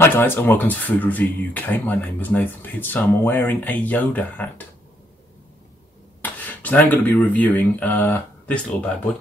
Hi guys and welcome to Food Review UK. My name is Nathan Pitts. I'm wearing a Yoda hat. Today I'm going to be reviewing uh, this little bad boy.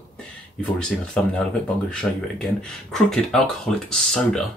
You've already seen the thumbnail of it, but I'm going to show you it again. Crooked Alcoholic Soda,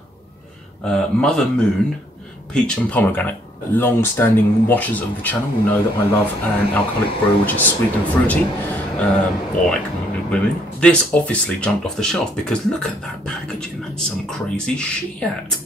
uh, Mother Moon, Peach and Pomegranate. Long-standing watchers of the channel will know that I love an alcoholic brew which is sweet and fruity, um, like women. This obviously jumped off the shelf because look at that packaging, that's some crazy shit.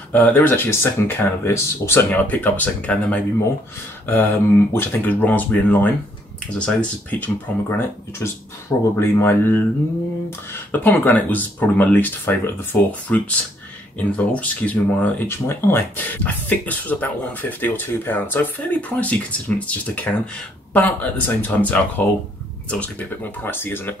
Uh, there is actually a second can of this, or certainly I picked up a second can, there may be more, um, which I think is raspberry and lime. As I say, this is peach and pomegranate, which was probably my... The pomegranate was probably my least favourite of the four fruits involved. Excuse me while I itch my eye. I think this was about 150 or £2, so fairly pricey considering it's just a can, but at the same time it's alcohol, it's always going to be a bit more pricey, isn't it?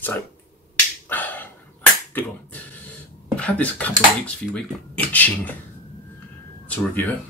So, good one. I've had this a couple of weeks, few weeks, itching to review it.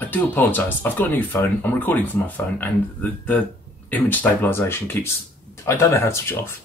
I do apologise. I've got a new phone. I'm recording from my phone, and the, the image stabilisation keeps. I don't know how to switch it off.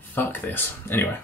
Fuck this. Anyway.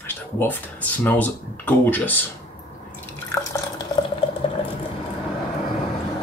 Hashtag waft. Smells gorgeous.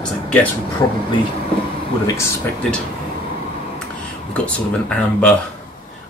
As I guess we probably would have expected. We've got sort of an amber,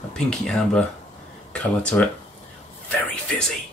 a pinky amber colour to it very fizzy.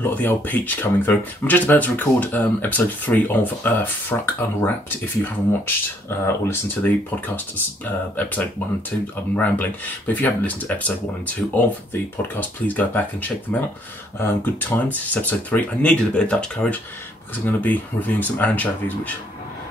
A lot of the old peach coming through. I'm just about to record um, episode three of uh, FRUK Unwrapped. If you haven't watched uh, or listened to the podcast, uh, episode one and two, I'm rambling. But if you haven't listened to episode one and two of the podcast, please go back and check them out. Um, good times. This is episode three. I needed a bit of Dutch courage because I'm going to be reviewing some anchovies, which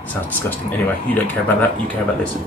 sounds disgusting. Anyway, you don't care about that. You care about this.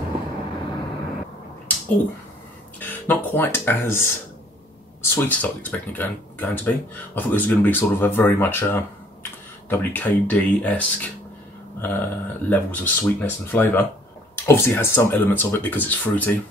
Oh, not quite as sweet as I was expecting it going, going to be. I thought this was going to be sort of a very much uh, WKD-esque uh, levels of sweetness and flavour. Obviously has some elements of it because it's fruity.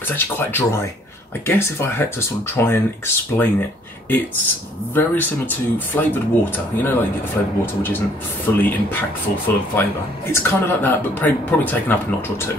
It's actually quite dry. I guess if I had to sort of try and explain it, it's very similar to flavoured water. You know, like you get the flavoured water which isn't fully impactful, full of flavour. It's kind of like that, but probably taken up a notch or two.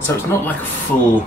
So it's not like a full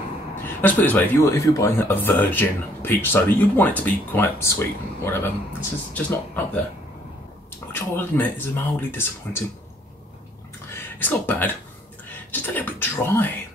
Let's put it this way: if you're if you're buying a virgin peach soda, you'd want it to be quite sweet, and whatever. This is just not up there, which I will admit is mildly disappointing. It's not bad, just a little bit dry.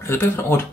There's a bit of an odd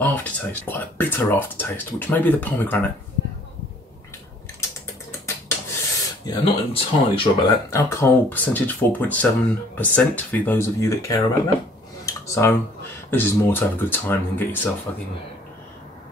aftertaste, quite a bitter aftertaste, which may be the pomegranate. Yeah, I'm not entirely sure about that. Alcohol percentage 4.7% for those of you that care about that. So this is more to have a good time than get yourself fucking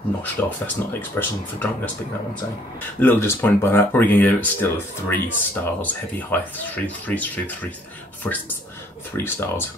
noshed off. That's not the expression for drunkenness, but you know what I'm saying. A little disappointed by that. Probably gonna give it still three stars. Heavy high three three three three frisks. Three stars.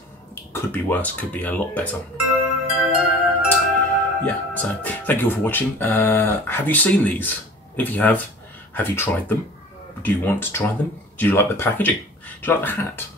Could be worse, could be a lot better. Yeah, so thank you all for watching. Uh, have you seen these? If you have, have you tried them? Do you want to try them? Do you like the packaging? Do you like the hat?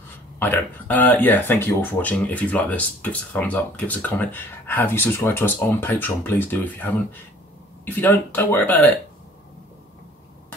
I don't. Uh, yeah, thank you all for watching. If you've liked this, give us a thumbs up, give us a comment. Have you subscribed to us on Patreon? Please do if you haven't. If you don't, don't worry about it.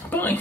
Bye.